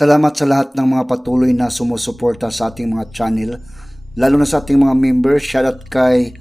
Salamat sa lahat ng mga patuloy na sumusuporta sa ating mga channel, lalo na sa ating mga members. Shoutout kay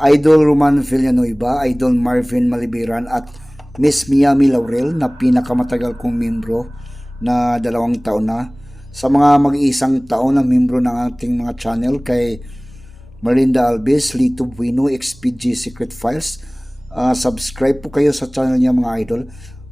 Idol Roman Villanueva, Idol Marvin Malibiran at Miss Miami Laurel na pinakamatagal kong membro na dalawang taon na. Sa mga mag-iisang taon na membro ng ating mga channel kay Marinda Alves, Lito Bueno, XPG Secret Files. Ah, subscribe po kayo sa channel niya mga idol.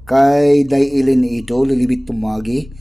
Kay Day Ilin Ito, Lilibit Tumagi,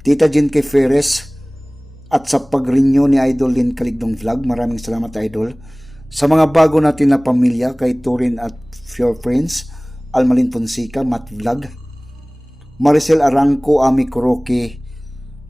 Tita Jen K. Ferres, at sa pag-renew ni Idol Lin Kaligdong Vlog. Maraming salamat Idol. Sa mga bago natin na pamilya, kay Turin at Your Friends, Almalin Fonseca, Matt Vlog, Maricel Arangco, Ami Kuroki,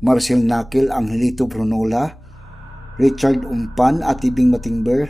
Marcel Nakil, Angelito Brunola, Richard Umpan at Ibing Matingber.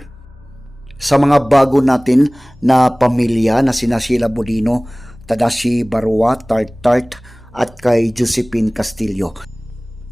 Sa mga bago natin na pamilya na sina Sheila Bodino, Tadashi Barua, Tart Tart at kay Josephine Castillo.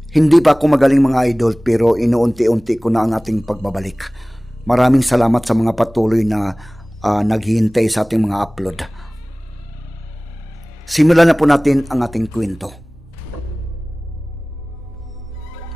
Hindi pa ako magaling mga idol pero inuunti-unti ko na ang ating pagbabalik. Maraming salamat sa mga patuloy na ah, naghihintay sa ating mga upload. Simulan na po natin ang ating kwento.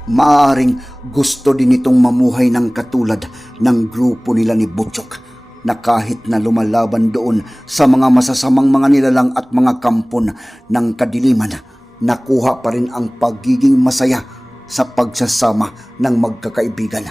Maaring gusto din itong mamuhay ng katulad ng grupo nila ni Butchok na kahit na lumalaban doon sa mga masasamang mga nilalang at mga kampon ng kadiliman, nakuha pa rin ang pagiging masaya sa pagsasama ng magkakaibigan.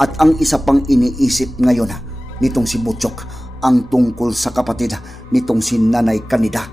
At ang isa pang iniisip ngayon nitong si Butchok ang tungkol sa kapatid nitong si Nanay Kanida.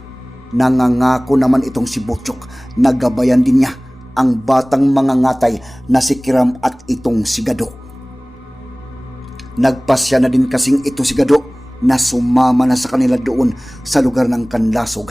Nangangako naman itong si Butchok na gabayan din niya ang batang mga ngatay na si Kiram at itong si Gado. Nagpasya na din kasing ito si Gado na sumama na sa kanila doon sa lugar ng Kanlasog.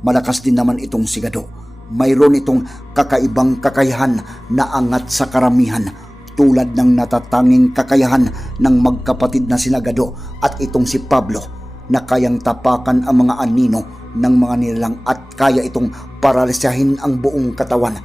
Malakas din naman itong si Gado. Mayroon itong kakaibang kakayahan na angat sa karamihan tulad ng natatanging kakayahan ng magkapatid na sina Gado at itong si Pablo na kayang tapakan ang mga anino ng mga nilalang at kaya itong paralisahin ang buong katawan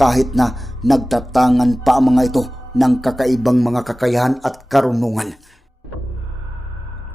kahit na nagtatangan pa ang mga ito ng kakaibang mga kakayahan at karunungan.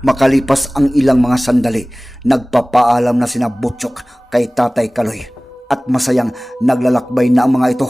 Makalipas ang ilang mga sandali, nagpapaalam na sina Butchok kay Tatay Kaloy at masayang naglalakbay na ang mga ito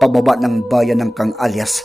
pababa ng bayan ng Kang Alias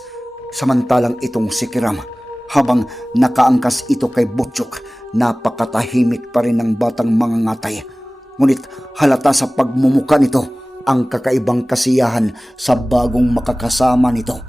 samantalang itong si Kiram habang nakaangkas ito kay Butchok napakatahimik pa rin ng batang mga ngatay ngunit halata sa pagmumuka nito ang kakaibang kasiyahan sa bagong makakasama nito.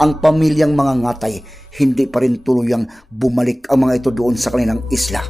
Ang pamilyang mga ngatay, hindi pa rin tuluyang bumalik ang mga ito doon sa kanilang isla.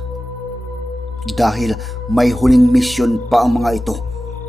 Dahil may huling misyon pa ang mga ito,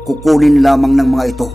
kukunin lamang ng mga ito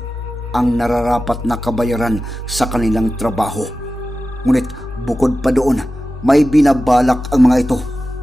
ang nararapat na kabayaran sa kanilang trabaho. Ngunit bukod pa doon, may binabalak ang mga ito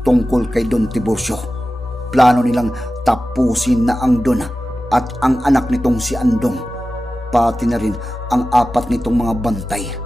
tungkol kay Don Tiburcio. Plano nilang tapusin na ang Don at ang anak nitong si Andong, pati na rin ang apat nitong mga bantay.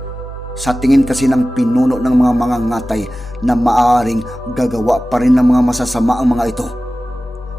Sa tingin kasi ng pinuno ng mga mga ngatay na maaaring gagawa pa rin ng mga masasama ang mga ito.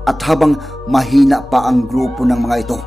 At habang mahina pa ang grupo ng mga ito,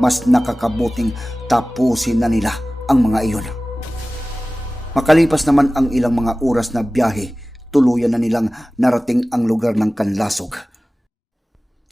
mas nakakabuting tapusin na nila ang mga iyon. Makalipas naman ang ilang mga oras na biyahe, tuluyan na nilang narating ang lugar ng Kanlasog.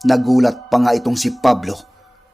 Nagulat pa nga itong si Pablo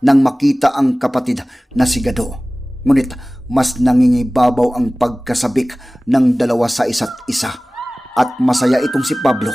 nang makita ang kapatid na si Gado. Ngunit mas nangingibabaw ang pagkasabik ng dalawa sa isa't isa. At masaya itong si Pablo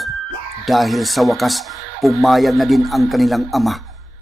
dahil sa wakas pumayag na din ang kanilang ama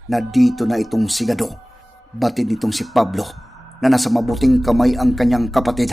na dito na itong si Gado. Batid nitong si Pablo na nasa mabuting kamay ang kanyang kapatid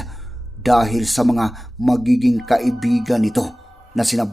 dahil sa mga magiging kaibigan nito na sina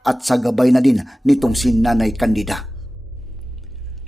at sa gabay na din nitong si Nanay Candida.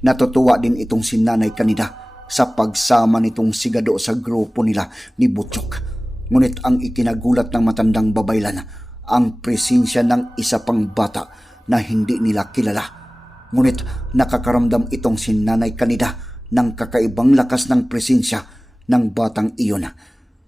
Natutuwa din itong si Nanay Kanida sa pagsama nitong sigado sa grupo nila ni Butchok. Ngunit ang ikinagulat ng matandang babaylan ang presensya ng isa pang bata na hindi nila kilala. Ngunit nakakaramdam itong si Nanay Kanida ng kakaibang lakas ng presensya ng batang iyon.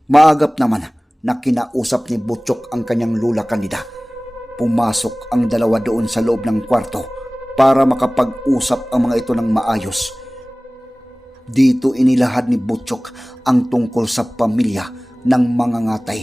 Maagap naman na kinausap ni Butchok ang kanyang lula Kanida. Pumasok ang dalawa doon sa loob ng kwarto para makapag-usap ang mga ito ng maayos. Dito inilahad ni Butchok ang tungkol sa pamilya ng mga ngatay.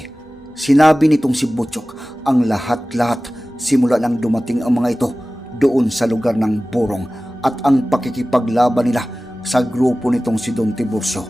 Sinabi nitong si Butchok ang lahat-lahat simula nang dumating ang mga ito doon sa lugar ng Borong at ang pakikipaglaban nila sa grupo nitong si Don Tiburcio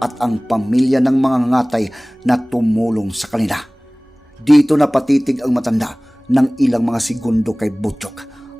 at ang pamilya ng mga ngatay na tumulong sa kanila. Dito napatitig ang matanda ng ilang mga segundo kay Butchok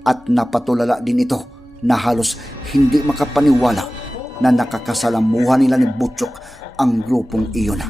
at napatulala din ito na halos hindi makapaniwala na nakakasalamuhan nila ni Butchok ang grupong iyon.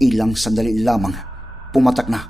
Ilang sandali lamang, pumatak na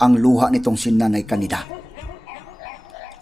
ang luha nitong si Nanay Kanida.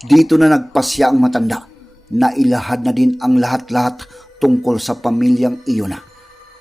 Dito na nagpasya ang matanda na ilahad na din ang lahat-lahat tungkol sa pamilyang iyon.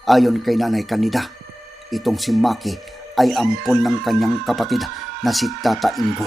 Ayon kay Nanay Kanida, itong si Maki ay ampon ng kanyang kapatid na si Tata Ingo.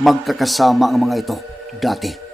Magkakasama ang mga ito dati.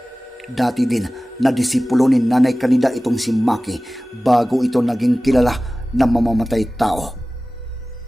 Dati din na disipulo ni Nanay Kanida itong si Maki bago ito naging kilala na mamamatay tao.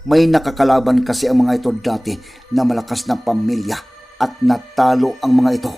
May nakakalaban kasi ang mga ito dati na malakas na pamilya at natalo ang mga ito.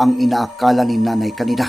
Ang inaakala ni Nanay Kanida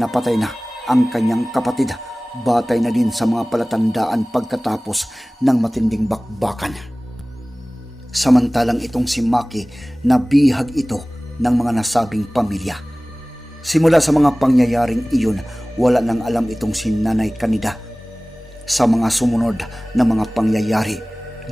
na patay na ang kanyang kapatid batay na din sa mga palatandaan pagkatapos ng matinding bakbakan. Samantalang itong si Maki na bihag ito ng mga nasabing pamilya. Simula sa mga pangyayaring iyon, wala nang alam itong si Nanay Kanida sa mga sumunod na mga pangyayari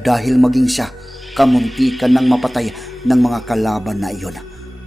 dahil maging siya kamuntikan ng mapatay ng mga kalaban na iyon.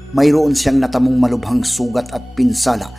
Mayroon siyang natamong malubhang sugat at pinsala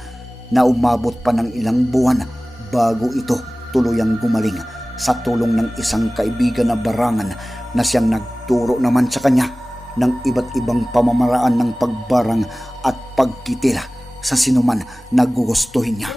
na umabot pa ng ilang buwan bago ito tuluyang gumaling sa tulong ng isang kaibigan na barangan na siyang nagturo naman sa kanya ng iba't ibang pamamaraan ng pagbarang at pagkitila sa sinuman na gugustuhin niya.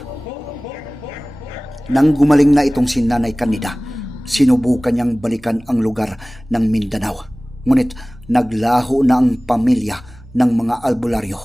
Nang gumaling na itong si Nanay Kanida, sinubukan niyang balikan ang lugar ng Mindanao. Ngunit naglaho na ang pamilya ng mga albularyo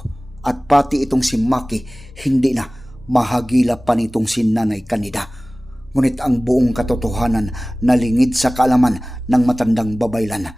at pati itong si Maki hindi na mahagila pa nitong si Nanay Kanida. Ngunit ang buong katotohanan nalingid sa kaalaman ng matandang babaylan.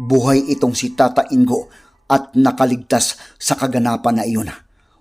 Buhay itong si Tata Ingo at nakaligtas sa kaganapan na iyon.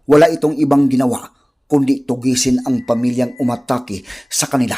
Wala itong ibang ginawa kundi tugisin ang pamilyang umatake sa kanila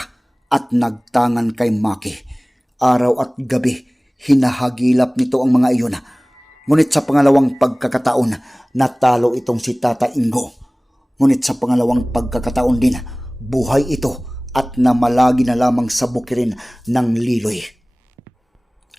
at nagtangan kay Maki. Araw at gabi, hinahagilap nito ang mga iyon. Ngunit sa pangalawang pagkakataon, natalo itong si Tata Ingo. Ngunit sa pangalawang pagkakataon din, buhay ito at namalagi na lamang sa bukirin ng Liloy.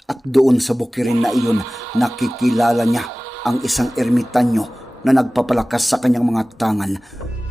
At doon sa bukirin na iyon, nakikilala niya ang isang ermitanyo na nagpapalakas sa kanyang mga tangan.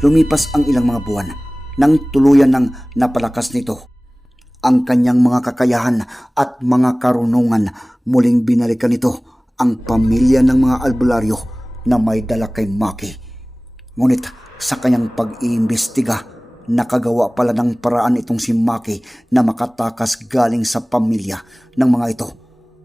Lumipas ang ilang mga buwan nang tuluyan ng napalakas nito ang kanyang mga kakayahan at mga karunungan muling binalikan nito ang pamilya ng mga albularyo na may dala kay Maki. Ngunit sa kanyang pag-iimbestiga, nakagawa pala ng paraan itong si Maki na makatakas galing sa pamilya ng mga ito.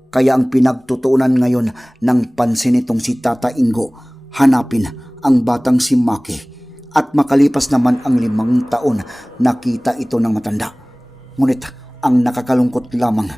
Kaya ang pinagtutuunan ngayon ng pansin itong si Tata Ingo, hanapin ang batang si Maki. At makalipas naman ang limang taon, nakita ito ng matanda. Ngunit ang nakakalungkot lamang,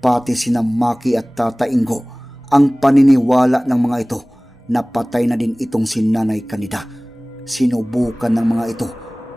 pati sina Maki at Tata Ingo, ang paniniwala ng mga ito na patay na din itong si Nanay Kanida. Sinubukan ng mga ito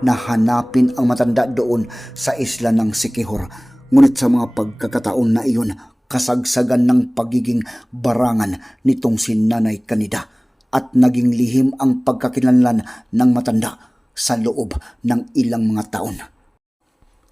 na hanapin ang matanda doon sa isla ng Sikihor. Ngunit sa mga pagkakataon na iyon, kasagsagan ng pagiging barangan nitong si Nanay Kanida at naging lihim ang pagkakilanlan ng matanda sa loob ng ilang mga taon.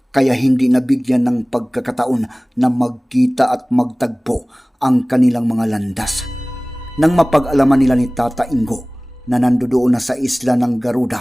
Kaya hindi nabigyan ng pagkakataon na magkita at magtagpo ang kanilang mga landas. Nang mapag-alaman nila ni Tata Ingo na nandoon na sa isla ng Garuda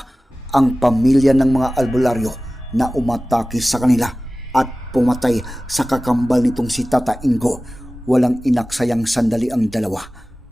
ang pamilya ng mga albularyo na umatake sa kanila at pumatay sa kakambal nitong si Tata Ingo, walang inaksayang sandali ang dalawa.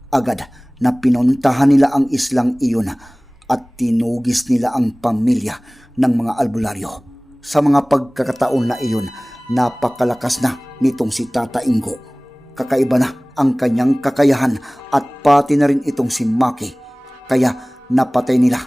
Agad na pinuntahan nila ang islang iyon at tinugis nila ang pamilya ng mga albularyo. Sa mga pagkakataon na iyon, napakalakas na nitong si Tata Ingo. Kakaiba na ang kanyang kakayahan at pati na rin itong si Maki. Kaya napatay nila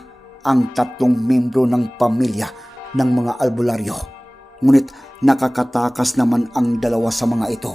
ang tatlong membro ng pamilya ng mga albularyo. Ngunit nakakatakas naman ang dalawa sa mga ito.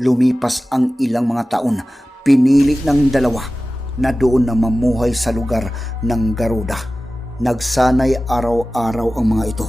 Lumipas ang ilang mga taon, pinili ng dalawa na doon na mamuhay sa lugar ng Garuda. Nagsanay araw-araw ang mga ito,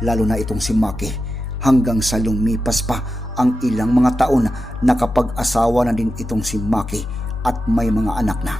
lalo na itong si Maki, hanggang sa lumipas pa ang ilang mga taon nakapag-asawa na din itong si Maki at may mga anak na.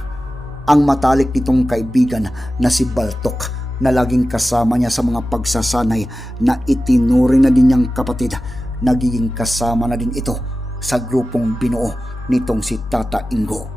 Ang matalik nitong kaibigan na si Baltok na laging kasama niya sa mga pagsasanay na itinuring na din niyang kapatid, nagiging kasama na din ito sa grupong binuo nitong si Tata Ingo.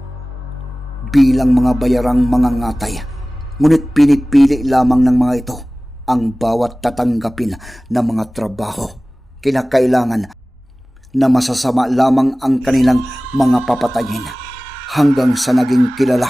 Bilang mga bayarang mga ngatay, ngunit pinipili lamang ng mga ito ang bawat tatanggapin na mga trabaho. Kinakailangan na masasama lamang ang kanilang mga papatayin hanggang sa naging kilala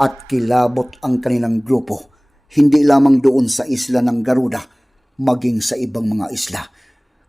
at kilabot ang kanilang grupo hindi lamang doon sa isla ng Garuda maging sa ibang mga isla.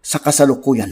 Sa kasalukuyan,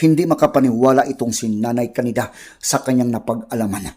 hindi makapaniwala itong si Nanay Kanida sa kanyang napag-alaman.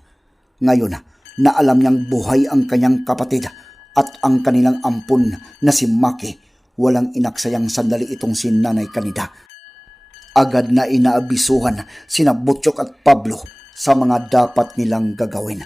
Ngayon, na alam niyang buhay ang kanyang kapatid at ang kanilang ampun na si Maki, walang inaksayang sandali itong si Nanay Kanida agad na inaabisuhan sina Butchok at Pablo sa mga dapat nilang gagawin.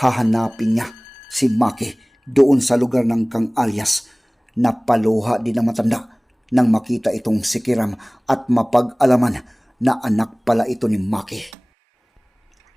Hahanapin niya si Maki doon sa lugar ng Kang Alias na paluha din ang matanda nang makita itong si Kiram at mapag-alaman na anak pala ito ni Maki.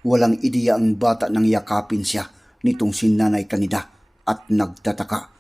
Walang ideya ang bata nang yakapin siya nitong si Nanay Kanida at nagtataka.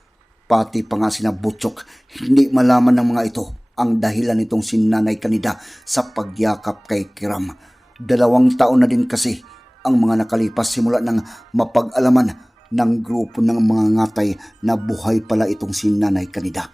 Pati pa nga sina Butchok, hindi malaman ng mga ito ang dahilan nitong si Nanay Kanida sa pagyakap kay Kiram. Dalawang taon na din kasi ang mga nakalipas simula ng mapag-alaman ng grupo ng mga ngatay na buhay pala itong si Nanay Kanida.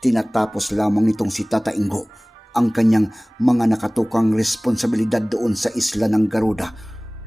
Tinatapos lamang nitong si Tata Ingo ang kanyang mga nakatukang responsibilidad doon sa isla ng Garuda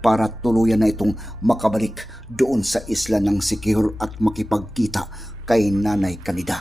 para tuluyan na itong makabalik doon sa isla ng Sikihor at makipagkita kay Nanay Kanida.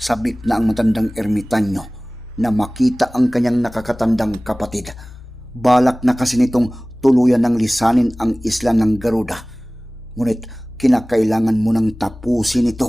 Sabik na ang matandang ermitanyo na makita ang kanyang nakakatandang kapatid. Balak na kasi nitong tuluyan ng lisanin ang isla ng Garuda. Ngunit kinakailangan mo nang tapusin ito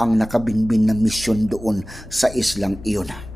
ang nakabinbin na misyon doon sa islang iyon.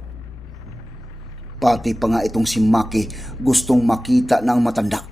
Pati pa nga itong si Maki gustong makita ng matanda.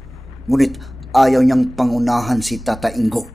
Ngunit ayaw niyang pangunahan si Tata Ingo.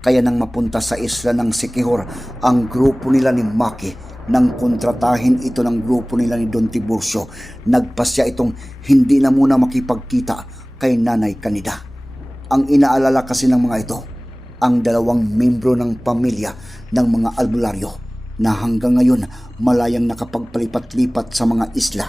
Kaya nang mapunta sa isla ng Sikihor ang grupo nila ni Maki nang kontratahin ito ng grupo nila ni Don Tiburcio, nagpasya itong hindi na muna makipagkita kay Nanay Kanida. Ang inaalala kasi ng mga ito, ang dalawang membro ng pamilya ng mga albularyo na hanggang ngayon malayang nakapagpalipat-lipat sa mga isla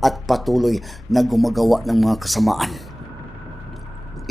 at patuloy na gumagawa ng mga kasamaan.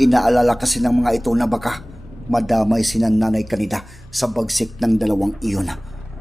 Inaalala kasi ng mga ito na baka madamay si Nanay Kanida sa bagsik ng dalawang iyon.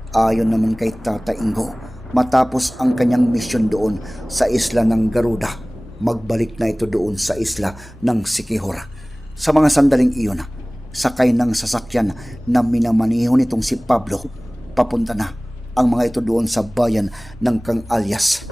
Ayon naman kay Tata Ingo, matapos ang kanyang misyon doon sa isla ng Garuda, magbalik na ito doon sa isla ng Sikihor. Sa mga sandaling iyon, sakay ng sasakyan na minamaniho nitong si Pablo, papunta na ang mga ito doon sa bayan ng Kang Alias.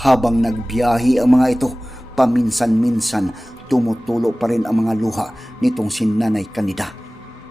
Habang nagbiyahi ang mga ito, paminsan-minsan tumutulo pa rin ang mga luha nitong si Nanay Kanida.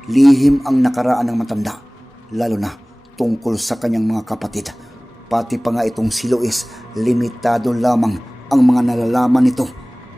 Lihim ang nakaraan ng matanda, lalo na tungkol sa kanyang mga kapatid. Pati pa nga itong si Luis, limitado lamang ang mga nalalaman nito.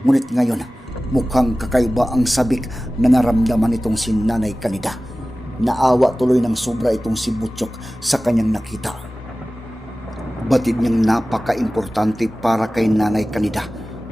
Ngunit ngayon, mukhang kakaiba ang sabik na naramdaman nitong si Nanay Kanida. Naawa tuloy ng sobra itong si Butchok sa kanyang nakita. Batid niyang napaka-importante para kay Nanay Kanida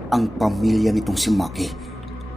ang pamilya nitong si Maki.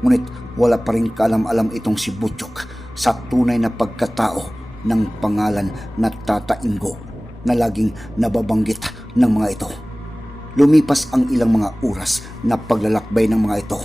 Ngunit wala pa rin kaalam-alam itong si Butchok sa tunay na pagkatao ng pangalan na Tata Ingo na laging nababanggit ng mga ito. Lumipas ang ilang mga oras na paglalakbay ng mga ito.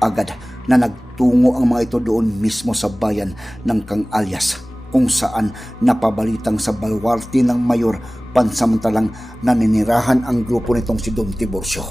Agad na nagtungo ang mga ito doon mismo sa bayan ng Kang Alias kung saan napabalitang sa balwarte ng mayor pansamantalang naninirahan ang grupo nitong si Don Tiburcio.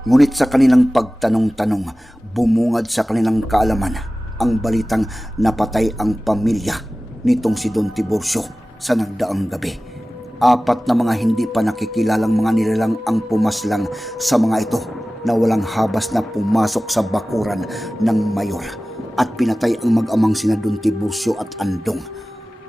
Ngunit sa kanilang pagtanong-tanong, bumungad sa kanilang kaalaman ang balitang napatay ang pamilya nitong si Don Tiburcio sa nagdaang gabi. Apat na mga hindi pa nakikilalang mga nilalang ang pumaslang sa mga ito na walang habas na pumasok sa bakuran ng mayor at pinatay ang mag-amang sina Don Tiburcio at Andong.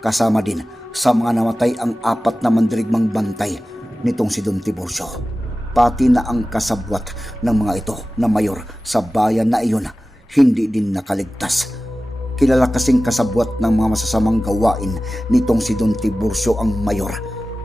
Kasama din sa mga namatay ang apat na mandirigmang bantay nitong si Don Tiburcio. Pati na ang kasabwat ng mga ito na mayor sa bayan na iyon hindi din nakaligtas. Kilala kasing kasabwat ng mga masasamang gawain nitong si Don Tiburcio ang mayor.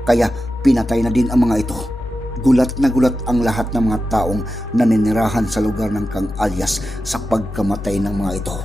Kaya pinatay na din ang mga ito. Gulat na gulat ang lahat ng mga taong naninirahan sa lugar ng Kang Alias sa pagkamatay ng mga ito.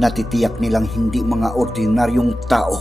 Natitiyak nilang hindi mga ordinaryong tao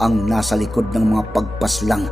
ang nasa likod ng mga pagpaslang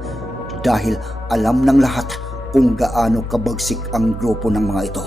dahil alam ng lahat kung gaano kabagsik ang grupo ng mga ito.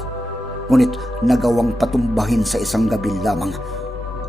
Ngunit nagawang patumbahin sa isang gabi lamang.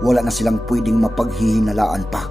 Wala na silang pwedeng mapaghihinalaan pa.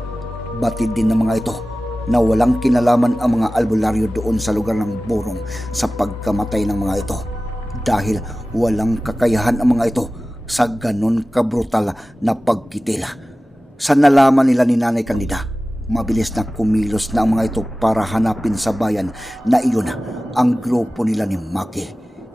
Batid din ng mga ito na walang kinalaman ang mga albularyo doon sa lugar ng burong sa pagkamatay ng mga ito dahil walang kakayahan ang mga ito sa ganon kabrutal na pagkitila. Sa nalaman nila ni Nanay Candida, mabilis na kumilos na ang mga ito para hanapin sa bayan na iyon ang grupo nila ni Maki.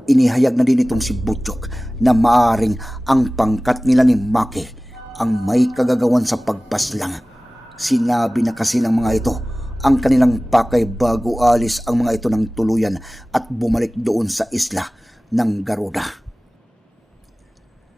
Inihayag na din itong si Butchok na maaring ang pangkat nila ni Maki ang may kagagawan sa pagpaslang. Sinabi na kasi ng mga ito ang kanilang pakay bago alis ang mga ito ng tuluyan at bumalik doon sa isla ng Garuda.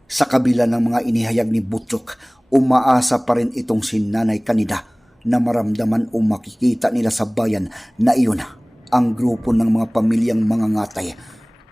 Sa kabila ng mga inihayag ni Butchok, umaasa pa rin itong si Nanay Kanida na maramdaman o makikita nila sa bayan na iyon ang grupo ng mga pamilyang mga ngatay.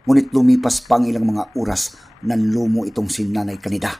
Ngunit lumipas pa ang ilang mga oras nan lumo itong si Nanay Kanida.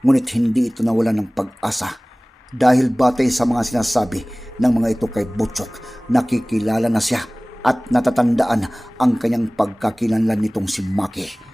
Ngunit hindi ito nawala ng pag-asa dahil batay sa mga sinasabi ng mga ito kay Butchok, nakikilala na siya at natatandaan ang kanyang pagkakilanlan nitong si Maki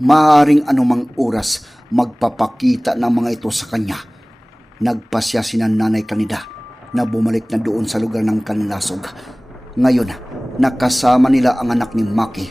maaring anumang oras magpapakita ng mga ito sa kanya. Nagpasya si Nanay Kanida na bumalik na doon sa lugar ng kanlasog. Ngayon, nakasama nila ang anak ni Maki.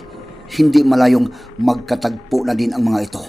Hindi malayong magkatagpo na din ang mga ito.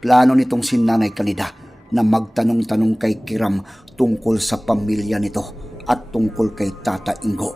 Plano nitong si Nanay Kanida na magtanong-tanong kay Kiram tungkol sa pamilya nito at tungkol kay Tata Ingo.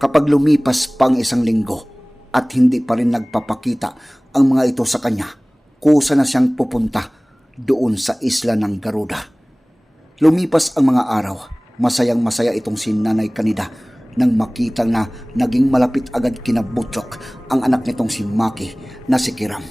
Kapag lumipas pang isang linggo at hindi pa rin nagpapakita ang mga ito sa kanya, kusa na siyang pupunta doon sa isla ng Garuda. Lumipas ang mga araw, masayang masaya itong si Nanay Kanida nang makita na naging malapit agad kina ang anak nitong si Maki na si Kiram.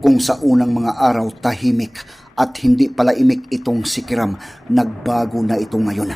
Kung sa unang mga araw tahimik at hindi pala imik itong si Kiram, nagbago na ito ngayon.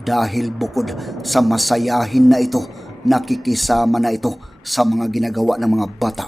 Dahil bukod sa masayahin na ito, nakikisama na ito sa mga ginagawa ng mga bata.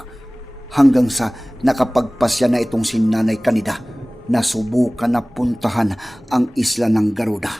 Hanggang sa nakapagpasya na itong si Nanay Kanida. Na subukan na puntahan ang isla ng Garuda.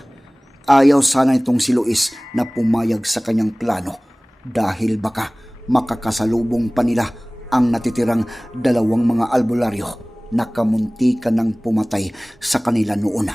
Ayaw sana itong si Luis na pumayag sa kanyang plano. Dahil baka makakasalubong pa nila ang natitirang dalawang mga albularyo na kamuntikan ng pumatay sa kanila noon.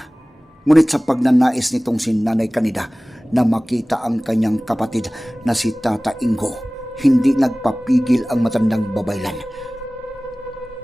Ngunit sa pagnanais nitong si Nanay Kanida na makita ang kanyang kapatid na si Tata Ingo, hindi nagpapigil ang matandang babaylan.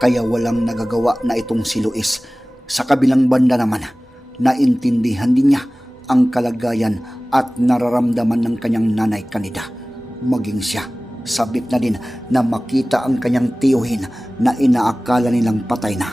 Kaya walang nagagawa na itong si Luis. Sa kabilang banda naman, naintindihan din niya ang kalagayan at nararamdaman ng kanyang nanay kanida. Maging siya, sabik na din na makita ang kanyang tiyuhin na inaakala nilang patay na.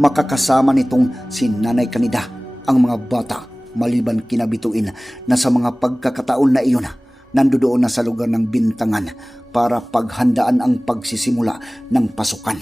Makakasama nitong si nanay kanida ang mga bata maliban kinabituin na sa mga pagkakataon na iyon nandoon na sa lugar ng bintangan para paghandaan ang pagsisimula ng pasukan.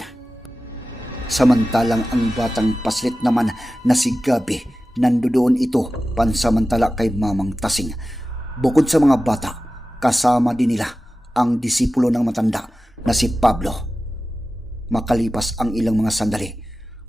Samantalang ang batang paslit naman na si Gabi nandoon ito pansamantala kay Mamang Tasing. Bukod sa mga bata, kasama din nila ang disipulo ng matanda na si Pablo. Makalipas ang ilang mga sandali,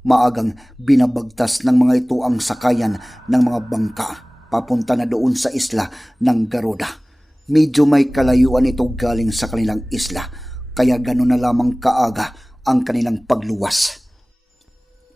maagang binabagtas ng mga ito ang sakayan ng mga bangka papunta na doon sa isla ng Garuda medyo may kalayuan ito galing sa kanilang isla, kaya gano'n na lamang kaaga ang kanilang pagluwas.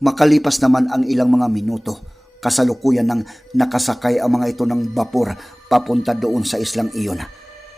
Makalipas naman ang ilang mga minuto, kasalukuyan ng nakasakay ang mga ito ng bapor papunta doon sa islang iyon.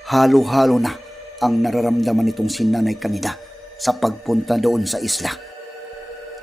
Halo-halo na ang nararamdaman nitong sinanay kanida sa pagpunta doon sa isla.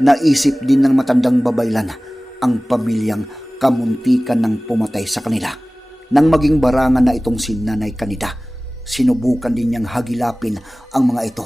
Naisip din ng matandang babaylan ang pamilyang kamuntikan ng pumatay sa kanila nang maging barangan na itong si Nanay Kanida. Sinubukan din niyang hagilapin ang mga ito.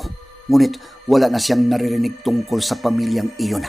Ngunit wala na siyang naririnig tungkol sa pamilyang iyon.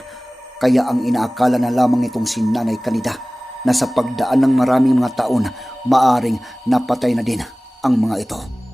Kaya ang inaakala na lamang itong si Nanay Kanida na sa pagdaan ng maraming mga taon, maaring napatay na din ang mga ito.